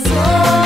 所